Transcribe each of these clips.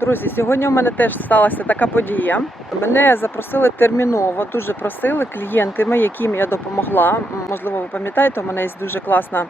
Друзі, сьогодні у мене теж сталася така подія. Мене запросили терміново, дуже просили клієнтами, яким я допомогла. Можливо, ви пам'ятаєте, у мене є дуже класна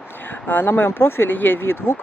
на моєму профілі є відгук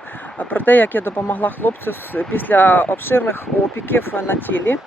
про те, як я допомогла хлопцю після обширних опіків на тілі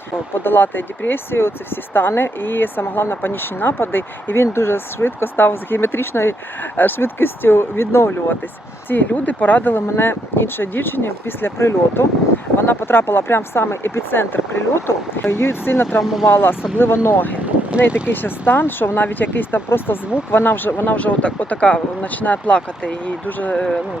подолати депресію, це всі стани і саме головне панічні напади. І він дуже швидко став з геометричною е, швидкістю відновлюватись. Ці люди порадили мене іншій дівчині після прильоту. Вона потрапила прямо в самий епіцентр прильоту. Її сильно травмувала, особливо ноги. В неї такий ще стан, що навіть якийсь там просто звук, вона вже вона вже отак, отака починає плакати. Їй дуже е, ну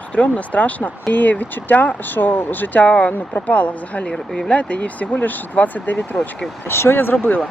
стрьомно, страшно. І відчуття, що життя ну пропало взагалі. Уявляєте, їй всього лиш 29 років. Що я зробила?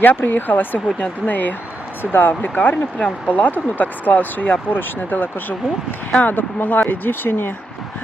Я приїхала сьогодні до неї сюди в лікарню, прямо в палату. Ну так склалося, що я поруч недалеко живу. Я допомогла дівчині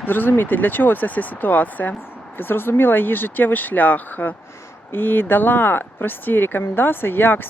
зрозуміти, для чого ця вся ситуація. Зрозуміла її життєвий шлях і дала прості рекомендації, як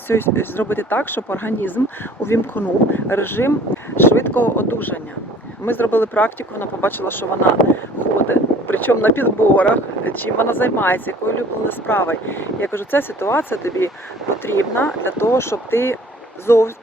зробити так, щоб організм увімкнув режим швидкого одужання. Ми зробили практику, вона побачила, що вона ходить, причому на підборах, чим вона займається, якою улюбленою справою. Я кажу, ця ситуація тобі потрібна для того, щоб ти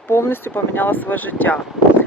повністю поміняла своє життя.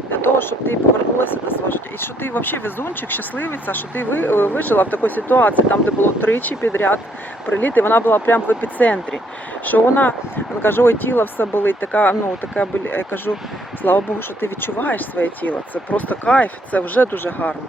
Для того, щоб ти повернулася до свого життя. І що ти взагалі везунчик, щасливиця, що ти ви- вижила в такій ситуації, там, де було тричі підряд приліт, і вона була прямо в епіцентрі. Що вона, вона каже, ой, тіло все болить, така, ну, така. Я кажу, слава Богу, що ти відчуваєш своє тіло. Це просто кайф, це вже дуже гарно.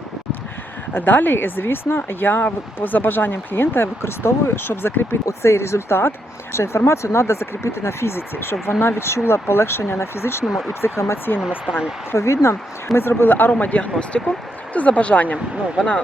Далі, звісно, я в- по за бажанням клієнта використовую, щоб закріпити оцей результат. Що інформацію треба закріпити на фізиці, щоб вона відчула полегшення на фізичному і психоемоційному стані. Відповідно, ми зробили аромадіагностику. Це за бажанням. Ну вона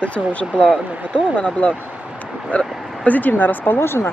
до цього вже була ну, готова, вона була позитивно розположена.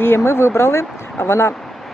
І ми вибрали, вона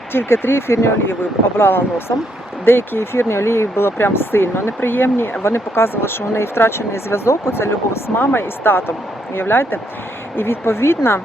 тільки три ефірні олії обрала носом. Деякі ефірні олії були прям сильно неприємні. Вони показували, що у неї втрачений зв'язок, це любов з мамою і з татом. Уявляєте? І відповідно,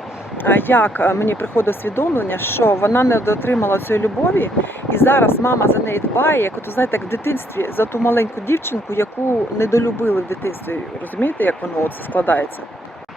як е, мені приходить усвідомлення, що вона не дотримала цієї любові, і зараз мама за неї дбає, як от знаєте, як в дитинстві за ту маленьку дівчинку, яку недолюбили в дитинстві. Розумієте, як воно це складається?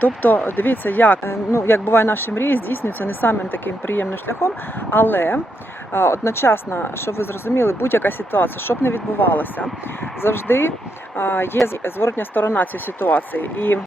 Тобто, дивіться, як е, ну як буває наші мрії, здійснюються не самим таким приємним шляхом, але е, одночасно, щоб ви зрозуміли, будь-яка ситуація, щоб не відбувалося, завжди е, є зворотня сторона цієї ситуації. І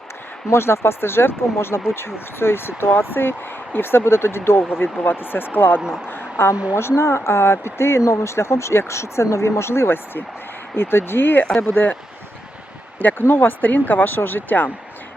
можна впасти жертву, можна бути в цій ситуації, і все буде тоді довго відбуватися складно. А можна піти новим шляхом, якщо це нові можливості. І тоді це буде як нова сторінка вашого життя.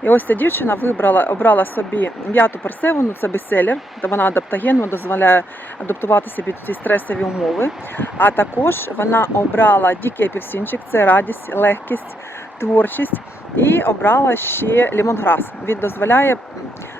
І ось ця дівчина вибрала, обрала собі м'яту персевину, це бестселер, вона адаптогенна, дозволяє адаптуватися під ці стресові умови. А також вона обрала дикий апельсинчик, це радість, легкість, творчість. І обрала ще лімонграс. Він дозволяє м,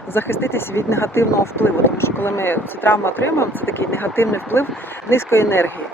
захиститись від негативного впливу, тому що коли ми ці травми отримуємо, це такий негативний вплив низької енергії.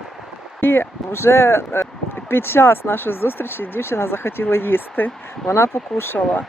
І вже е, під час нашої зустрічі дівчина захотіла їсти, вона покушала,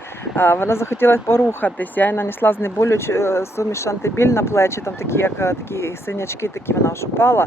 вона захотіла порухатись. Я їй нанесла знеболюючу е, суміш антибіль на плечі, там такі, як е, такі синячки, такі вона аж упала,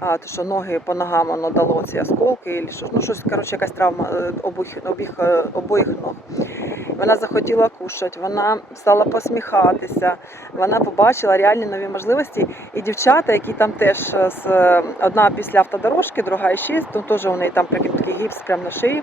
то що ноги по ногам воно дало ці осколки, і що, ну щось, коротше, якась травма е, обох, обоїх ног. Вона захотіла кушати, вона стала посміхатися, вона побачила реальні нові можливості. І дівчата, які там теж е, з е, одна після автодорожки, друга ще, то теж у неї там такий гіпс прямо на шиї,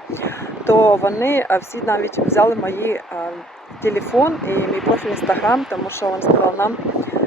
то вони е, всі навіть взяли мої телефон і мій профіль інстаграм, тому що вони сказали, нам,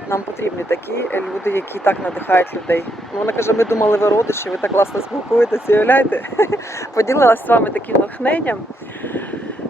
нам потрібні такі люди, які так надихають людей. Ну, Вона каже, ми думали, ви родичі, ви так класно спілкуєтеся, уявляєте? Поділилася з вами таким натхненням.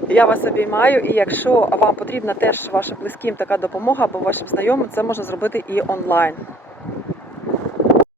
Я вас обіймаю, і якщо вам потрібна теж вашим близьким така допомога або вашим знайомим, це можна зробити і онлайн.